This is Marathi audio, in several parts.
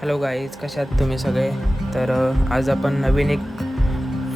हॅलो गाईज कशा आहात तुम्ही सगळे? तर आज आपण नवीन एक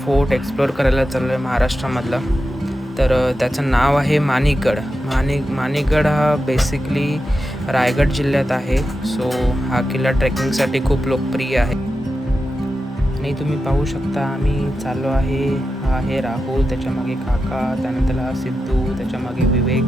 फोर्ट एक्सप्लोअर करायला चाललो आहे महाराष्ट्रामधला. तर त्याचं नाव आहे माणिकगड. माणि माणिकगड हा बेसिकली रायगड जिल्ह्यात आहे. सो हा किल्ला ट्रेकिंगसाठी खूप लोकप्रिय आहे. आणि तुम्ही पाहू शकता आम्ही चाललो आहे हा आहे राहुल त्याच्यामागे काका त्यानंतर हा सिद्धू त्याच्यामागे विवेक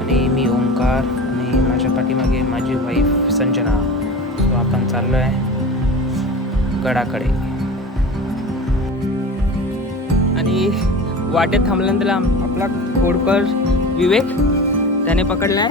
आणि मी ओंकार आणि माझ्या पाठीमागे माझी वाईफ संजना. सो आपण चाललो आहे गडाकडे. आणि वाटेत थांबल्यानंतर आपला खोडकर विवेक त्याने पकडलाय.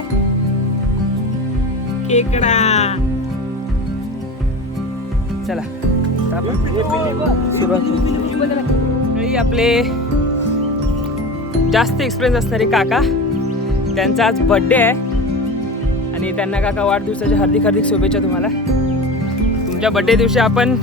केकडा. चला सुरुवात आपले जास्त एक्सपिरियन्स असणारे काका त्यांचा आज बड्डे आहे. आणि त्यांना काका वाढदिवसाच्या हार्दिक हार्दिक शुभेच्छा तुम्हाला. तुमच्या बड्डे दिवशी आपण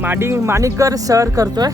माडी माणिककर सर करतोय.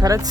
खरंच.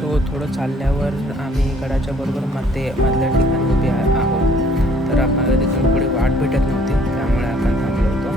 सो थोडं चालल्यावर आम्ही गडाच्या बरोबर मध्ये मधल्या ठिकाणी उभे आहोत. तर आपल्याला तिथून पुढे वाट भेटत नव्हती त्यामुळे आपण थांबलो होतो.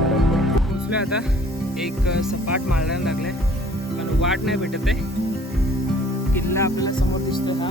तर पोचलो आता. एक सपाट माळण्याला लागलाय पण वाट नाही भेटत आहे. किल्ला आपल्याला समोर दिसतो हा.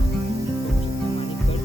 माणिकगड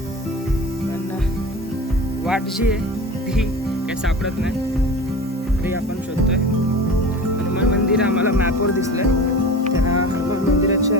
पण वाट जी आहे ती काही सापडत नाही. तरी आपण शोधतोय. हनुमान मंदिर आम्हाला मॅपवर दिसलंय. त्या हनुमान मंदिराच्या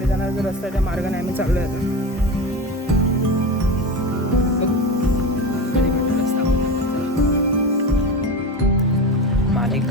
ते जाणारा जो रस्ता त्या मार्गाने आम्ही चाललो आहे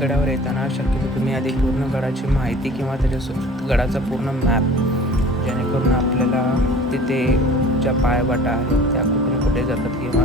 गडावर येताना शक्यतो तुम्ही आधी पूर्ण गडाची माहिती किंवा त्याच्यासोबत गडाचा पूर्ण मॅप जेणेकरून आपल्याला तिथे ज्या पायवाटा आहेत त्या कुठून कुठे जातात किंवा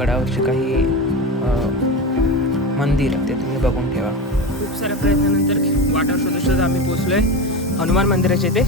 गडावरचे काही मंदिर ते तुम्ही बघून ठेवा. खूप साऱ्या प्रयत्नानंतर वाटा शोधत शोधत आम्ही पोचलोय हनुमान मंदिराच्या इथे.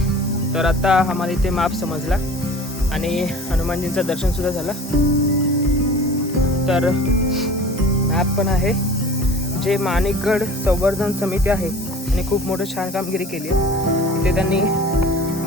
तर आता आम्हाला इथे माप समजला आणि हनुमानजींचं दर्शन सुद्धा झालं. तर मॅप पण आहे. जे माणिकगड संवर्धन समिती आहे आणि खूप मोठं छान कामगिरी केली आहे. तिथे त्यांनी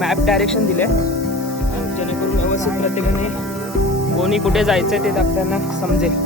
मॅप डायरेक्शन दिले जेणेकरून व्यवस्थित प्रत्येकाने कोणी कुठे जायचं आहे ते आपल्याला समजेल.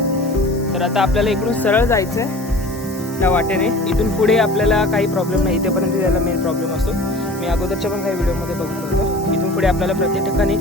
तर आता आपल्याला इकडून सरळ जायचं आहे त्या वाटेने. इथून पुढे आपल्याला काही प्रॉब्लेम नाही. इथेपर्यंत त्याला मेन प्रॉब्लेम असतो. मी अगोदरच्या पण काही व्हिडिओमध्ये बघून होतो. इथून पुढे आपल्याला प्रत्येक ठिकाणी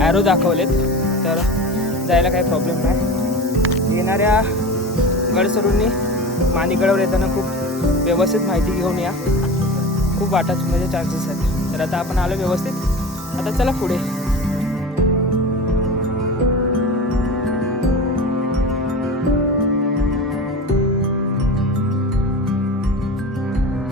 ॲरो दाखवलेत. तर जायला काही प्रॉब्लेम नाही. येणाऱ्या गडसरूंनी मानिकडावर येताना खूप व्यवस्थित माहिती घेऊन या. खूप वाटा चुकण्याचे म्हणजे चान्सेस आहेत. तर आता आपण आलो व्यवस्थित. आता चला पुढे.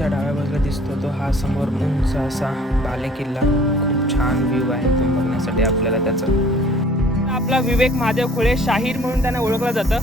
गडाच्या डाव्या बाजूला दिसतो तो हा समोर उंच असा बाले किल्ला खूप छान व्ह्यू आहे तो बघण्यासाठी आपल्याला त्याचं. आपला विवेक महादेव खुळे शाहीर म्हणून त्यांना ओळखलं जातं.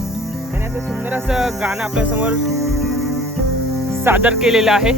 त्याने असं सुंदर असं गाणं आपल्यासमोर सादर केलेलं आहे.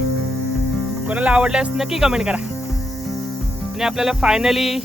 कोणाला आवडल्यास नक्की कमेंट करा. आणि आपल्याला फायनली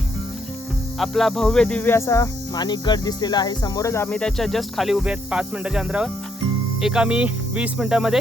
आपला भव्य दिव्य असा माणिकगड दिसलेला आहे. समोरच आम्ही त्याच्या जस्ट खाली उभे आहेत पाच मिनिटाच्या अंतरावर. एक आम्ही वीस मिनिटामध्ये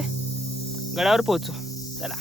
गडावर पोहोचू. चला.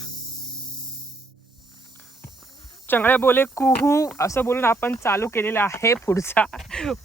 चंगळ्या बोले कुहू असं बोलून आपण चालू केलेलं आहे पुढचा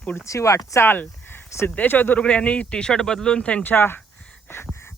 पुढची वाटचाल. सिद्धेश्वर दुर्गडे यांनी टी शर्ट बदलून त्यांच्या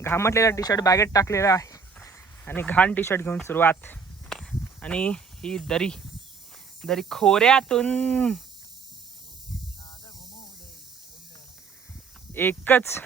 घामटलेला टी शर्ट बॅगेत टाकलेला आहे. आणि घाण टी शर्ट घेऊन सुरुवात. आणि ही दरी दरी खोऱ्यातून एकच.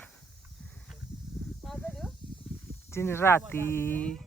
दिन राती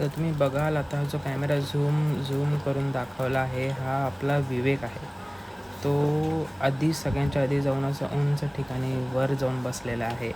तर तुम्ही बघाल आता जो कॅमेरा झूम झूम करून दाखवला आहे हा आपला विवेक आहे. तो आधी सगळ्यांच्या आधी जाऊन असं उंच ठिकाणी वर जाऊन बसलेला आहे.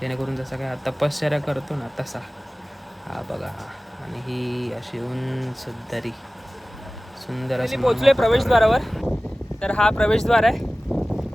जेणेकरून जसं काय तपश्चर्या करतो ना तसा. हा बघा आणि ही अशी उंच दरी. सुंदर असं पोचलोय प्रवेशद्वारावर. तर हा प्रवेशद्वार आहे.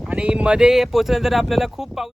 आणि मध्ये पोचल्यानंतर आपल्याला खूप पाऊस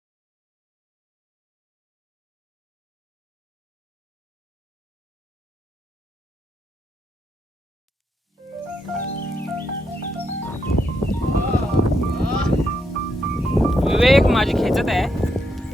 विवेक माझी खेचत आहे.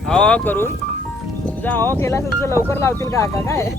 हवा करून. तुझा हवा केला तर तुझं लवकर लावतील का का काय?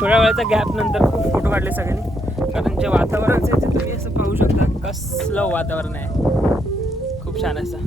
थोड्या वेळाचा गॅप नंतर खूप फोटो काढले सगळ्यांनी. कारण जे वातावरण आहे ते तुम्ही असं पाहू शकता. कसलं वातावरण आहे. खूप छान असं.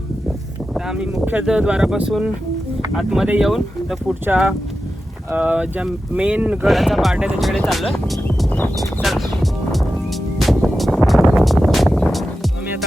तर आम्ही मुख्यतः द्वारापासून आतमध्ये येऊन तर पुढच्या ज्या मेन गडाचा पार्ट आहे त्याच्याकडे चाललो चला.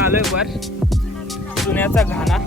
आलोय वर जुन्याचा घाणा.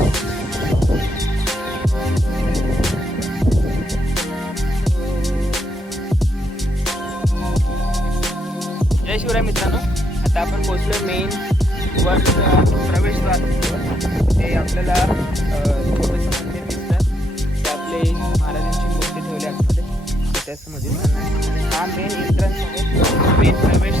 त्याच आणि हा मेन एंट्रन्स आहे. मेन प्रवेश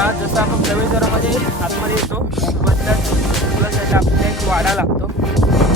आता जसं आपण प्रवेशद्वारामध्ये आतमध्ये येतो सुरुवातीला तुला आपल्याला एक वाडा लागतो.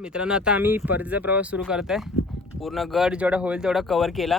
मित्रांनो आता आम्ही परतीचा प्रवास सुरू करत आहे पूर्ण गड जेवढा होईल तेवढा कवर केला.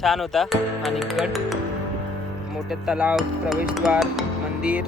छान होता. आणि गड मोठे तलाव प्रवेशद्वार मंदिर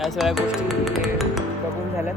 या सगळ्या गोष्टी बघून झाल्यात.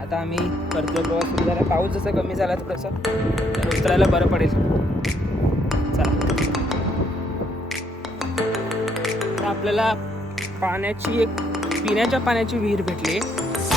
आता आम्ही परतीचा प्रवास सुरू झाला. पाऊस जसं कमी झाला तसं तर उतरायला बरं पडेल. चला. आपल्याला पाण्याची एक पिण्याच्या पाण्याची विहीर भेटली.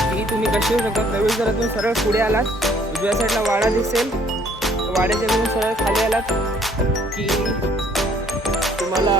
ती तुम्ही कशी येऊ शकता? प्रवेशद्वारातून सरळ पुढे आलात. उजव्या साईडला वाडा दिसेल. वाड्याच्या तुम्ही सरळ खाली आलात की तुम्हाला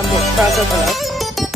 हा मोठा असा तलाव.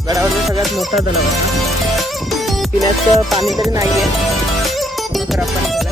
गडावरचा सगळ्यात मोठा तलाव आहे. पिण्याचं पाणी तरी नाही आहे खराब पाणी झालं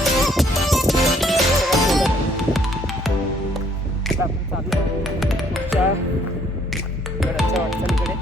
आपण चाललो पुढच्या गडाच्या वाटचालीकडे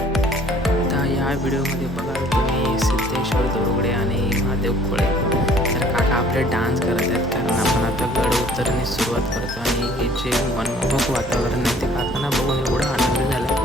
ह्या व्हिडिओमध्ये बघाल तुम्ही सिद्धेश्वर दोरगडे आणि महादेव खोळे. तर काका आपले डान्स करत आहेत कारण आपण आता गड उतरणे सुरुवात करतो आणि हे जे मनमोहक वातावरण आहे ते काकांना बघून एवढा आनंद झाला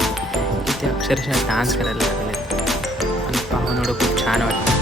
की ते अक्षरशः डान्स करायला लागले आणि पाहून एवढं खूप छान वाटतं.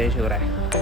एवढंच चला